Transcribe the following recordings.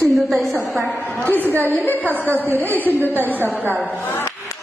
सिंधुताई सपकाळ किस गली में खसखसती रे सिंधुताई सपकाळ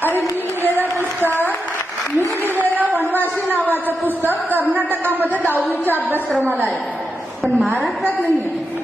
अरे मी लिहिलेलं पुस्तक मी लिहिलेलं वनवासी नावाचं पुस्तक कर्नाटकामध्ये दहावीच्या अभ्यासक्रमाला आहे. पण महाराष्ट्रात नाही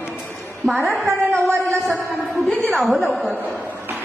महाराष्ट्राने नऊवारीला सत्कार कुठे दिला? हो लवकर.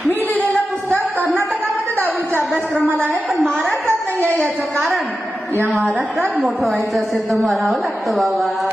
मी लिहिलेलं पुस्तक कर्नाटकामध्ये दहावीच्या अभ्यासक्रमाला आहे पण महाराष्ट्रात नाही आहे याचं कारण. या महाराष्ट्रात मोठं व्हायचं असेल तर मरावं लागतं बाबा.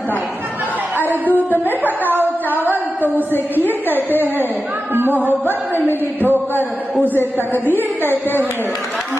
असे अरे दूध में पकाओ चावल तो उसे खीर कहते हैं। मोहब्बत में मिली ठोकर उसे तकदीर कहते हैं।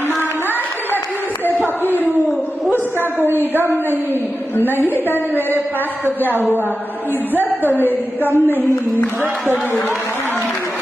माना की लकीर से फकीर हूँ, उसका कोई गम नहीं। नहीं डर मेरे पास तो क्या हुआ? इज़्ज़त तो मेरी कम नहीं, इज़्ज़त तो मेरी कम नहीं।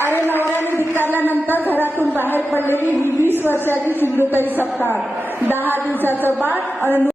अरे नवऱ्याने धिक्कारल्यानंतर घरातून बाहेर पडलेली ही वीस वर्षाची सिंधुताई सप्ताह दहा दिवसाचं बाळ आणि